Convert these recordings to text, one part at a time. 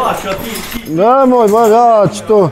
silača, ti, ti. Nemoj, ba, ja ću to.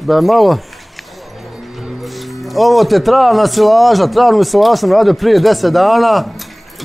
Da malo... Ovo te travna silaža, travnu silažu sam radio prije 10 dana.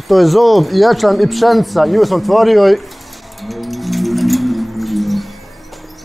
To je zob, ječan i pšenica. Nju sam tvorio i...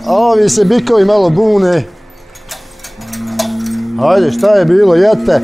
A ovi se bikovi malo bune. Hajde, šta je bilo, jete.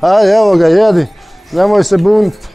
Hajde, evo ga, jedi. Nemoj se buniti.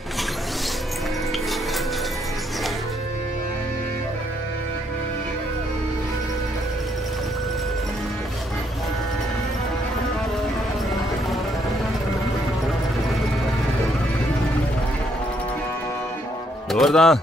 Dobar dan,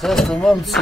Sve ste momci.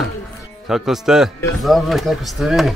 kako ste? Dobro, kako ste vi?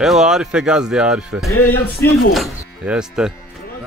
Evo Arife gazdi Arife. E, jel stigu? Jeste.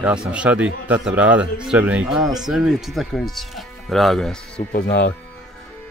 Ja sam Šadi, tata Brada, Srebrenik. A, sve mi, Čitaković. Drago mi je, su se upoznali.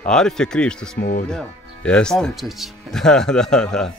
Arif je kriv što smo ovdje. Evo, Jeste. Pavučić. Da, da, da.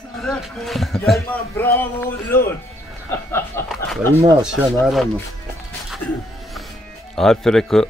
Ja imam pravo ovdje doći. Pa imaš, ja, naravno. Arif je rekao,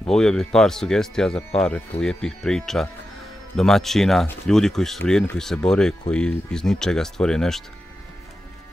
volio bi par sugestija za par lijepih priča, domaćina, ljudi koji su vrijedni, koji se bore, koji iz ničega stvore nešto.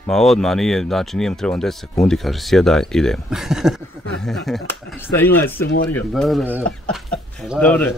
Ma odmah nije, znači nije mu trebalo 10 sekundi, kaže sjedaj, idemo. Šta ima, se morio? Dobro, evo. Dobro.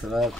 Se radi.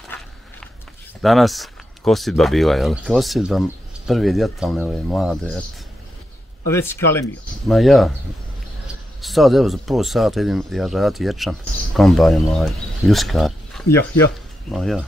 Danas kosidba bila, jel? Kosit vam prvi djetalne ove mlade, eto. A već si kalemio. Ma ja, sad evo za pol sata idem ja raditi ječan, kombajom ovaj, ljuskar. Ja, ja. Ma ja.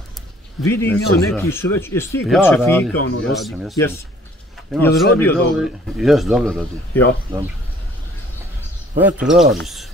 Vidim ja, neki su već, jesi ti kod Ja šefika radim, ono jesam, radi? jesam. Jes. Imam Jel rodio dole- Jes, dobro rodio. Ja. Dobro. Pa eto, radi se.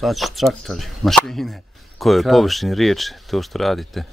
Sad će traktori, mašine. Koje je površini riječ, to što radite?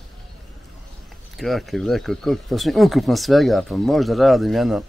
Kako bi rekao, koliko, pa ukupno svega, pa možda radim jedno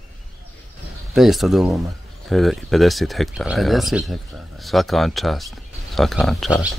500 doluma, Pede- 50 hektara. jel? 50 hektara. Svaka vam čast. Svaka vam čast.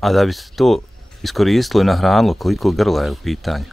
A da bi se to iskoristilo i nahranilo, koliko grla je u pitanju?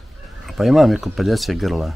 Pa imam oko 50 grla.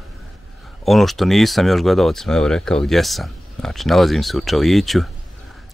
Ono što nisam još gledalcima evo rekao gdje sam. Znači, nalazim se u Čeliću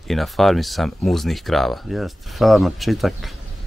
i na farmi sam muznih krava. Jest, farma Čitak,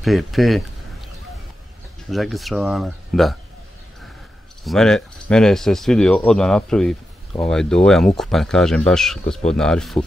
PP, registrovana. Da. U mene, mene se svidio odmah napravi ovaj dojam ukupan, kažem baš gospodina Arifu,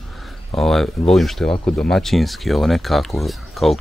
ovaj, volim što je ovako domaćinski, ovo nekako kao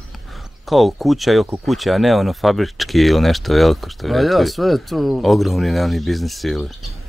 kao kuća i oko kuće, a ne ono fabrički ili nešto veliko što je Pa ja, sve je tu, Ogromni nevni biznisi ili...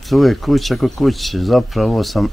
tu je kuća ko kuće. Zapravo sam,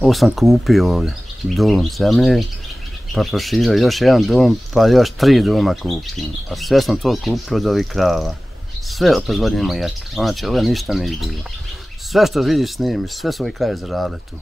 ovo sam kupio ovdje, dolom zemlje, pa proširio još jedan dom, pa još tri doma kupim. A sve sam to kupio od ovih krava. Sve od proizvodnje mlijeka. Znači, ovo ništa nije bilo. Sve što vidiš snimi, sve su ove kraje zarade tu.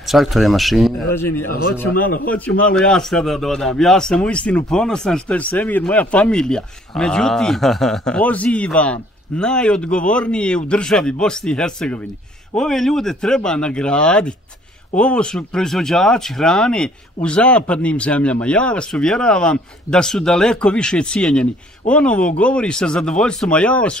Traktore, mašine. Rađeni, a hoću malo, hoću malo ja sada dodam. Ja sam uistinu ponosan što je Semir moja familija. Međutim, pozivam najodgovornije u državi Bosni i Hercegovini. Ove ljude treba nagraditi. Ovo su proizvođači hrane u zapadnim zemljama. Ja vas uvjeravam da su daleko više cijenjeni. On ovo govori sa zadovoljstvom, a ja vas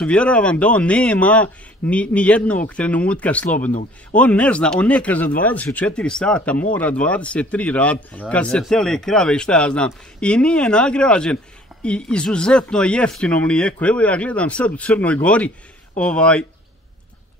uvjeravam da on nema ni, ni jednog trenutka slobodnog. On ne zna, on neka za 24 sata mora 23 rad kad se tele krave i šta ja znam. I nije nagrađen i izuzetno jeftino mlijeko. Evo ja gledam sad u Crnoj Gori, ovaj,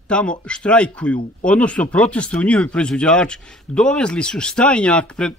tamo štrajkuju, odnosno protestuju njihovi proizvođači, dovezli su stajnjak pred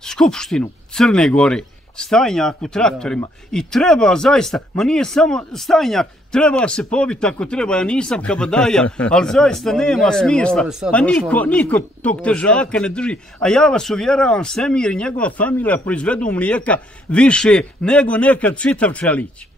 Skupštinu Crne Gore, stajnjak u traktorima. I treba zaista, ma nije samo stajnjak, treba se pobiti ako treba, ja nisam kabadaja, ali zaista Ma nema ne, smisla. Pa niko, niko tog težaka ne drži. A ja vas uvjeravam, Semir i njegova familija proizvedu mlijeka više nego nekad čitav čelić.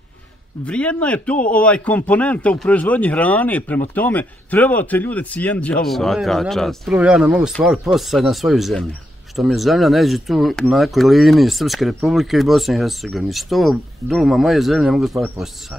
Vrijedna je to ovaj komponenta u proizvodnji hrane, prema tome trebao te ljude cijen djavo. Svaka čast. Prvo ja ne mogu stvariti posticaj na svoju zemlju. Što mi je zemlja neđe tu na nekoj liniji Srpske republike i Bosne i Hercegovine. Sto duluma moje zemlje ne mogu stvariti posticaj.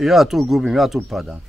I ja tu gubim, ja tu padam.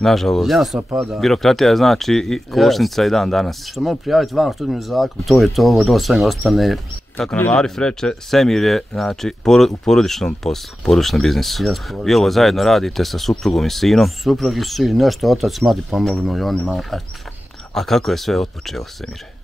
Nažalost. Jasno padam. Birokratija znači i košnica i dan danas. Što mogu prijaviti vam što mi zakup, to je to, ovo do sve ostane. Kako nam Arif reče, Semir je znači, u porodičnom poslu, porodičnom biznisu. Jes, Vi ovo zajedno radite sa suprugom i sinom. Suprug i sin, nešto otac, mati pomognu i oni malo, eto. A kako je sve otpočelo, Semire?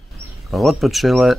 Pa otpočelo je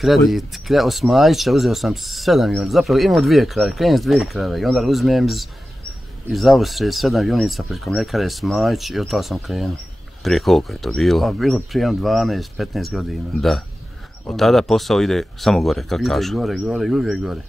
kredit, kre, osmajića, uzeo sam sedam i on, zapravo imao dvije krave, krenem s dvije krave i onda uzmem iz iz Austrije sedam avionica preko mljekare Smajić i od toga sam krenuo. Prije koliko je to bilo? Pa bilo prije 12-15 godina. Da. Od tada posao ide samo gore, kako Ide kažu. gore, gore i uvijek gore.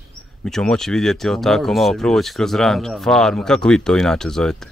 Mi ćemo moći vidjeti, evo Pa tako, malo proći kroz ranč, farmu, kako vi to inače zovete?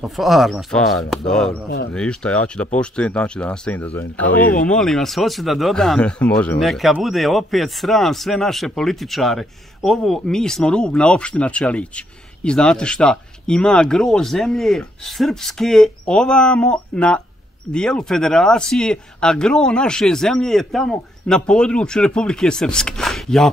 Pa farma, šta Farma, dobro. farma. Ništa, ja ću da poštujem, znači da nastavim da zovem A kao i ovo, vi. molim vas, hoću da dodam, može, može. neka bude opet sram sve naše političare. Ovo, mi smo rubna opština Čelić. I znate šta, ima gro zemlje srpske ovamo na dijelu federacije, a gro naše zemlje je tamo na području Republike Srpske. Ja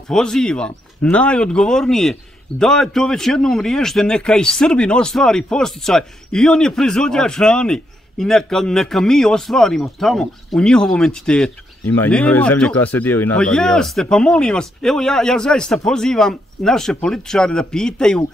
pozivam najodgovornije da to već jednom riješite, neka i Srbin ostvari posticaj i on je proizvođač hrane i neka, neka mi ostvarimo tamo u njihovom entitetu. Ima i njihove Nema zemlje to- koja se dijeli na Pa dva dijela. jeste, pa molim vas, evo ja, ja zaista pozivam naše političare da pitaju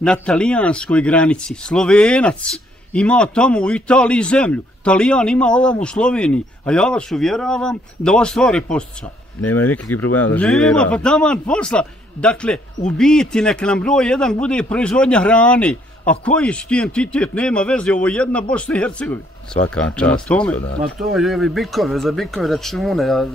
na talijanskoj granici, Slovenac ima tamo u Italiji zemlju, Talijan ima ovam u Sloveniji, a ja vas uvjeravam da ostvare posticaj. Nema nikakvih problema da žive i Nema, pa taman posla. Dakle, u biti neka nam broj jedan bude proizvodnja hrane. A koji su ti entitet, nema veze, ovo je jedna Bosna i Hercegovina. Svaka čast. tome, gospodare. Ma to je i bikove, za bikove račune, ja,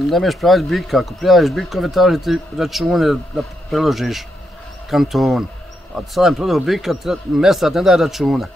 ne možeš praviti bika, ako prijaviš bikove, traži ti račune da preložiš kanton. A sam prodao bika, mesat ne daje računa.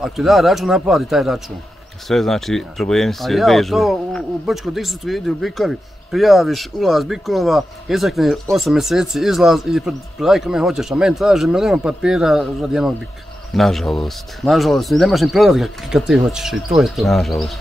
Ako ti daje račun, naplati taj račun. Sve znači problemi A se ja vežu. to u, u Brčko distriktu ide u bikovi, prijaviš ulaz bikova, izrekne 8 mjeseci izlaz i prodaj kome hoćeš, a meni traži milion papira radi jednog bika. Nažalost. Nažalost, ni nemaš ni prodati kad, kad ti hoćeš i to je to. Nažalost.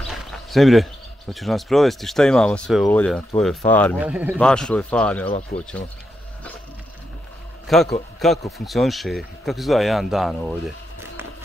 Semire, hoćeš nas provesti, šta imamo sve ovdje na tvojoj farmi, vašoj farmi, ovako ćemo. Kako, kako funkcioniše, kako izgleda jedan dan ovdje?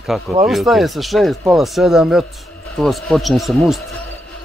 Kako Pa otprilike? ustaje se šest, pola sedam, eto, to počne se must.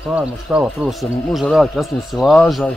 Farma, štala, prvo se muža radi, kasnije se laža,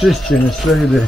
čišćenje, sve ide.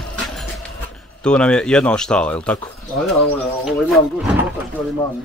To nam je jedna od štala, je li tako? A ja, ovo, ovo imam guši potač, gore imam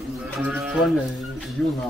konje i, juna.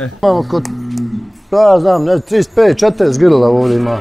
E. Imamo kod, pa ja znam, ne, 35-40 grla ovdje ima.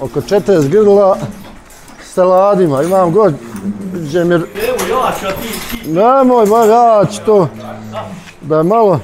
Oko 40 grla s saladima, imam god, gdje mi Evo ja ću, a ti, Nemoj, ma ja ću to, da je malo...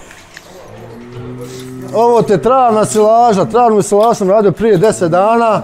Ovo te travna silaža, travnu silažu sam radio prije 10 dana.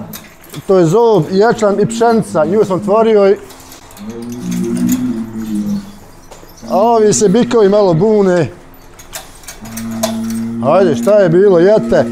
To je zob, ječam i pšenica, nju sam tvorio i... A ovi se bikovi malo bune. Ajde, šta je bilo, jete.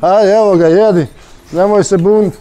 Ajde, evo ga, jedi. Nemoj se buniti.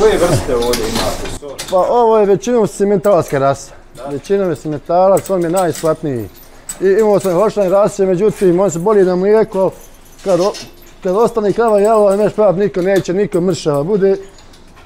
Koje vrste ovdje imate? Pa ovo je većinom simentalska rasa. Većinom je simentalac, on je najslatniji. I imao sam hoštan rase, međutim, on se bolje na mlijeko. Kad, o- kad ostane krava jela, ne možeš pravati niko, neće, niko mršava bude.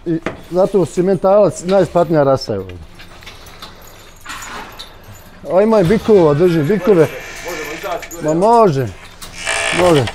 I zato simentalac najsplatnija rasa je ovdje. A ima i bikova, držim bikove. Možemo izaći Ma može. Može.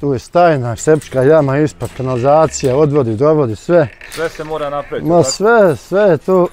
Tu je stajna, sepčka jama ispod, kanalizacija, odvodi, dovodi, sve. Sve se mora napraviti. Ma tako? sve, sve je to,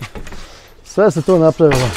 sve se to napravilo.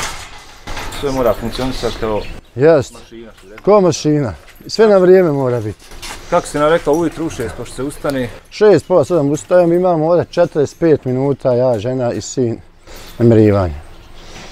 Sve mora funkcionisati kao Jest, mašina. ko mašina. I Sve na vrijeme mora biti. Kako si nam rekao, ujutru u šest, pošto se ustane, Šest, pola sedam ustajem, imamo ovdje 45 minuta, ja, žena i sin, namirivanje.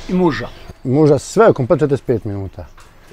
i muža. Muža sve komplet 45 minuta.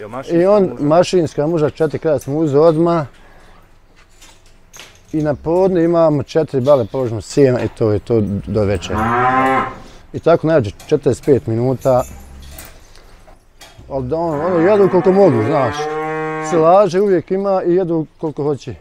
mašina. I on, mašinska muža četiri kada smo uzeli odmah. I na podne imamo četiri bale položimo sjena i to je to do večera. I tako nađe 45 minuta. Ali da ono, ono jedu koliko mogu, znaš. Silaže uvijek ima i jedu koliko hoće.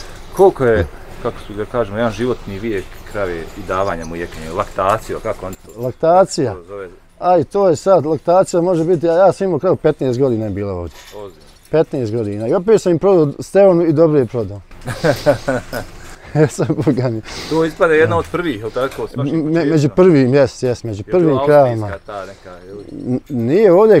Koliko je, kako su da kažemo, jedan životni vijek krave i davanja mu jekenja, laktacija, kako on Laktacija. to zove, Aj, to je sad, laktacija može biti, ja, ja sam imao kravu 15 godina je bila ovdje. ozbiljno. 15 godina. I opet sam im prodao Stevanu i dobro je prodao. ja sam bogani. To ispada jedna od prvih, je li tako? Me, među prvim, jes, jes, među Je to prvim kravama. austrijska ta neka, ili? Nije ovdje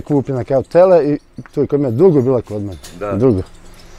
kupljena kao tele i to je kod mene dugo bila kod mene. Da. Dugo.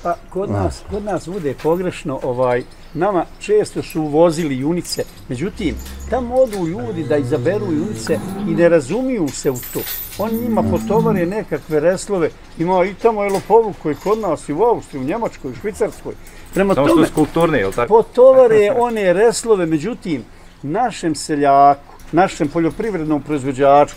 Pa kod nas, kod nas bude pogrešno, ovaj, nama često su vozili junice, međutim, tamo odu ljudi da izaberu junice i ne razumiju se u to. On njima potovare nekakve reslove, ima i tamo je lopovuk koji kod nas i u Austriji, u Njemačkoj, u Švicarskoj. Prema Samo tome, je kulturni, je li tako? potovare one reslove, međutim, našem seljaku, našem poljoprivrednom proizvođaču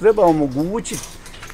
treba omogućiti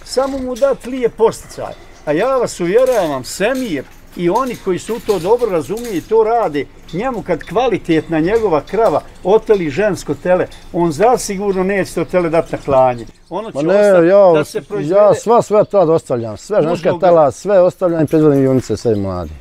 samo mu dati lije posticaj. A ja vas uvjeravam, Semir i oni koji su to dobro razumiju i to rade, njemu kad kvalitetna njegova krava oteli žensko tele, on zasigurno neće to tele dati na klanje. Ono će Ma ne, ostati ja, da se proizvede. ja sva sve tad ostavljam, sve ženska Možda tela, sve ostavljam i proizvodim junice, sve mladi.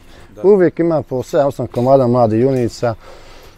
Uvijek ima po 7-8 komada mladi junica.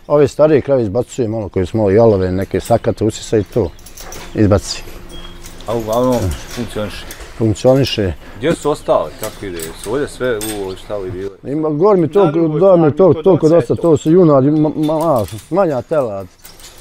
Ove starije krave izbacujem, ono koji su malo jalove, neke sakate, usisa i to izbaci. A uglavnom funkcioniše. Funkcioniše. Gdje su ostali? Kako ide? Su ovdje sve u ovoj štali bile? Ima, gor mi to, da mi strani to, kod dosta, to. to su junadi, ma, ma, ma, manja telad.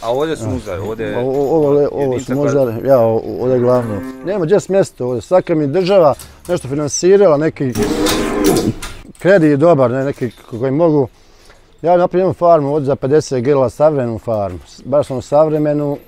A ovdje su muzaj, ovdje O- Ovo, ovo jedinica su možda, ja, ovdje je glavno. Nema gdje mjesto ovdje, svaka mi država nešto finansirala, neki kredit je dobar, ne, neki koji mogu. Ja napravim farmu od za 50 grla, savremenu farmu, baš ono savremenu,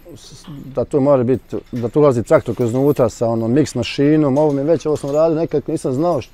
da tu mora biti, da tu ulazi traktor kroz unutra sa onom mix mašinom, ovo mi već, ovo sam radio nekako, nisam znao št-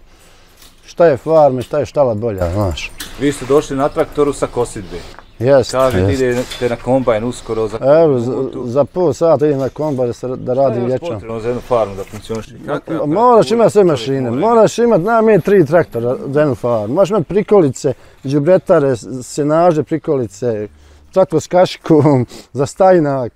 šta je farma i šta je štala bolja, znaš. Vi ste došli na traktoru sa kosidbe. Jest, Kaže, jest. idete na kombajn uskoro za Evo, za, za pol sata idem na komba da, radim Šta je potrebno za jednu farmu da je- Moraš imati sve mašine, mora moraš imati najmanje tri traktora za jednu farmu. Moraš imati prikolice, džubretare, senaže, prikolice, traktor s kašikom, za stajnak,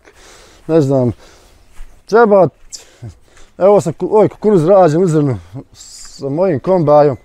ne znam. Treba, evo sam, ovaj kukuruz rađen u zrnu sa mojim kombajom.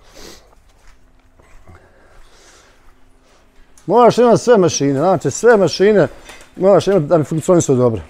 Moraš imati sve mašine, znači sve mašine moraš imati da mi funkcionišu dobro.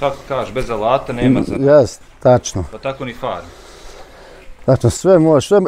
Kako kažeš, bez alata nema za... Jes, tačno. Pa tako ni farm. Znači sve moraš, sve,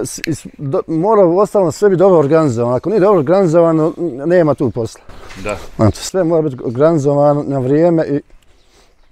do, mora u ostalom sve biti dobro organizovano. Ako nije dobro organizovano, nema tu posla. Da. Znači sve mora biti organizovano na vrijeme i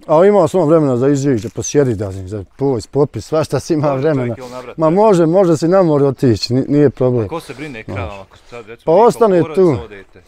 a imao sam vremena za izići, posjedi da za pojs, popis, svašta si ima vremena. Ma može, može si na more otići, ni- nije problem. Ko se brine kravama? Ako sad, recimo, Pa kao ostane tu. odete.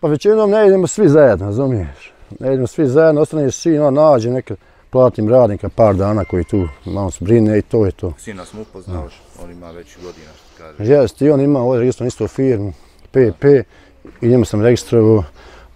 Pa većinom ne idemo svi zajedno, razumiješ? Ne idemo svi zajedno, ostane sin, on nađe neke, platim radnika par dana koji tu malo se brine i to je to. Sina smo upoznao, on ima već godina, što kaže. Jest, i on ima ovdje registrovanu isto firmu, PP, i njemu sam registrovao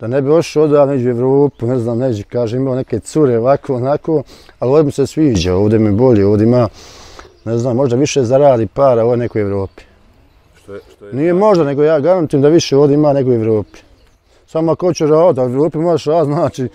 da ne bi ošao odavde neđe u Evropu, ne znam, neđe, kaže, imao neke cure ovako, onako, ali ovdje mi se sviđa, ovdje mi je bolje, ovdje ima, ne znam, možda više zaradi para, ovo je neko u Evropi. Što je, što je Nije možda, nego ja garantujem da više ovdje ima nego u Evropi. Samo ako hoće raditi, a u Evropi možeš raditi, znači,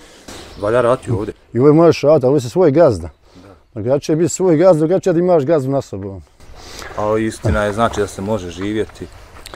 Valja rati ovdje. i ovdje možeš raditi, a ovdje si svoj gazda. Drugačije je biti svoj gazda, drugačije je da imaš gazdu na sobom. Ali istina je znači da se može živjeti.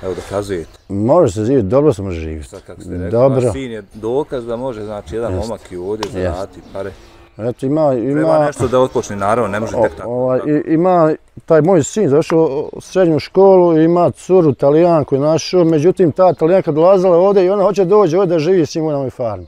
Evo dokazujete. Može se živjeti, dobro se može živjeti. Sad kako ste rekli, Dobro. vaš sin je dokaz da može, znači, jedan Jest. momak i ovdje zarati pare. Eto, ima, Treba ima, nešto da otpočne, naravno, ne može tek tako. ovaj, i- ima, taj moj sin zašao u srednju školu ima curu talijanku je našao, međutim ta talijanka dolazila ovdje i ona hoće doći ovdje da živi s njim na mojoj farmi.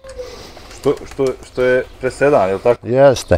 Što, što, što je presedan, je li tako? Jeste.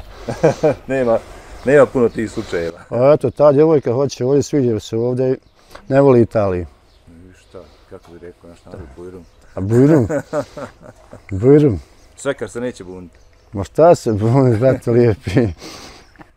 nema, nema puno tih slučajeva. Eto, ta djevojka hoće ovdje, sviđa se ovdje, ne voli Italiju. Kako bi rekao naš narod Bujrum. A Bujrum? Bujrum? Svekar se neće buniti. Ma šta se buni, brate, lijepi.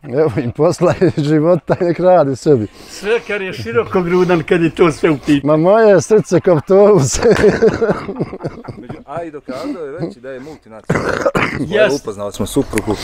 Evo im posla i života nek radi sebi. Sve kar je široko grudan kad je to sve u pitanju. Ma moje srce kao autobus. Među, a i dokazao je već da je multinacionalna. Jest. Upoznali smo suprugu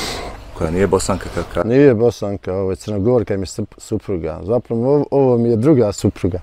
koja nije bosanka kaka. Nije Bosanka, ovo je Crnogorka mi je sup- supruga. Zapravo ovo, ovo mi je druga supruga.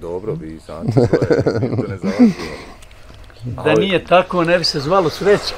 Dobro bi znate, to je, to ne. Da nije tako, ne bi se zvalo sreća.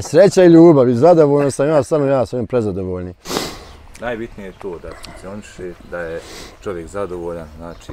Sreća i ljubav i zadovoljno sam ja, samo ja sam prezadovoljni. Najbitnije je to da funkcioniše, da je čovjek zadovoljan, znači,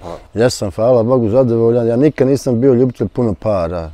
pa Ja sam, hvala Bogu, zadovoljan. Ja nikad nisam bio ljubitelj puno para.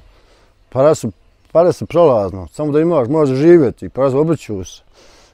Para su, pare su prolazno, samo da imaš, možeš živjeti, para su obrću se.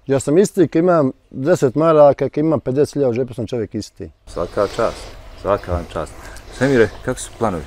Ja sam isti kad imam 10 maraka, kad imam 50.000 u džepu sam čovjek isti. svaka čast, svaka vam čast. Svemire, kako su planovi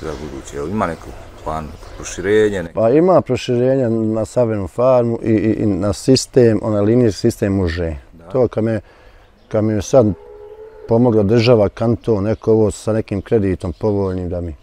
za buduće? Jel ima neko plan, proširenje, neko... Pa ima proširenja na savremenu farmu i, i, i na sistem, onaj linijski sistem muže. Da. To kad me, kad me sad pomogla država, kanton, neko ovo sa nekim kreditom povoljnim da mi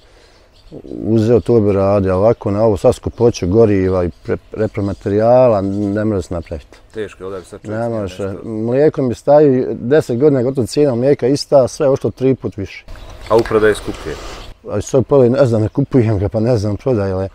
uzeo to bi radio, ovako na ovo sad skupoću goriva i pre, repromaterijala ne može se napraviti. Teško je ovdje sad čovjek Ne smije može. nešto. Mlijeko mi staji 10 godina gotovo cijena mlijeka ista, sve je ošto tri put više. A upravo je skuplje. Ali sad prodaj, ne znam, ne kupujem ga, pa ne znam, prodaj, ali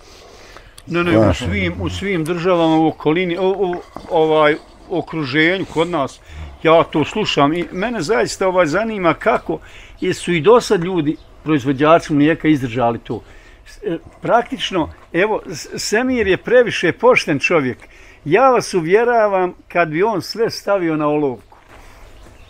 Ne, ne, u svim, u svim državama u okolini, u, u, ovaj, okruženju kod nas, ja to slušam i mene zaista ovaj zanima kako jesu i do sad ljudi, proizvođači mlijeka, izdržali to. S- e, Praktično, evo, Semir je previše pošten čovjek. Ja vas uvjeravam, kad bi on sve stavio na olovku,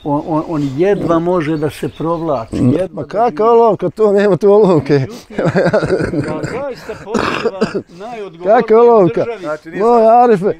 on, on, on jedva može da se provlači. Jedva Ma kakva olovka, to nema tu olovke. Ja zaista pozivam najodgovornije Kakva olovka? državi. Znači, Moj Arife,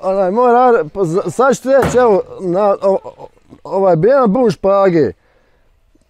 onaj, moj Arife, pa sad ću reći, evo, na, o, o, ovaj bijelan bun špage,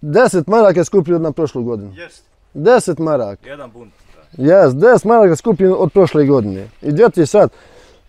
10 maraka je skupio od na prošlu godinu. Jest. 10 maraka. Jedan bunt. Jes, 10 maraka skupio od prošle godine. I gdje ti sad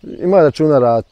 ima računa rat.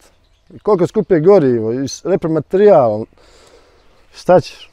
Koliko skupije gorivo i repromaterijal. Šta ćeš?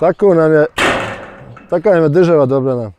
Tako nam je, tako nam je država dobra nam.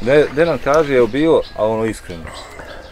Ne, ne nam kaže, je bilo, a ono iskreno,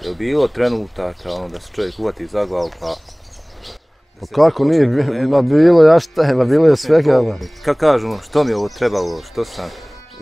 je bilo trenutaka ono, da se čovjek uvati za glavu pa... Pa kako nije, ma bilo ja šta je, ma bilo je svega. ma. Kad kažu, ono, što mi ovo trebalo, što sam...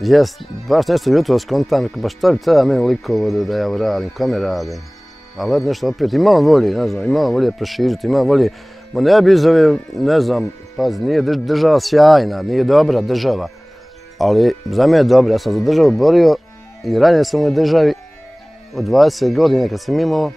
Jes, baš nešto jutro skontam, pa šta bi treba meni likovo da, da ja radim, kome radim? Ali nešto opet, imam volje, ne znam, imam volje proširiti, imam volje, ma ne bi iz ove, ne znam, pazi, nije drž- država sjajna, nije dobra država, ali za mene je dobra, ja sam za državu borio i ranije sam u državi od 20 godina kad sam imao,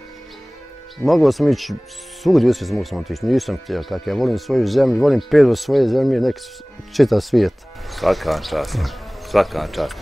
mogao sam ići svugdje u svijet mogu sam otići, nisam htio kako ja volim svoju zemlju, volim pedo svoje zemlje, nek čitav svijet. Svaka vam čast. Svaka vam čast.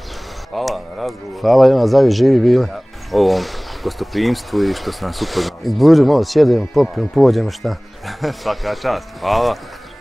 Hvala na razgovor. Hvala ima zavi živi bili. Ovom gostoprimstvu i što ste nas upoznali. I budu malo sjedemo, popijemo, pođemo šta. Svaka čast. Hvala.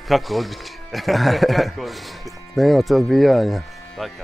Kako odbiti? Kako odbiti? Nema to odbijanja. Svaka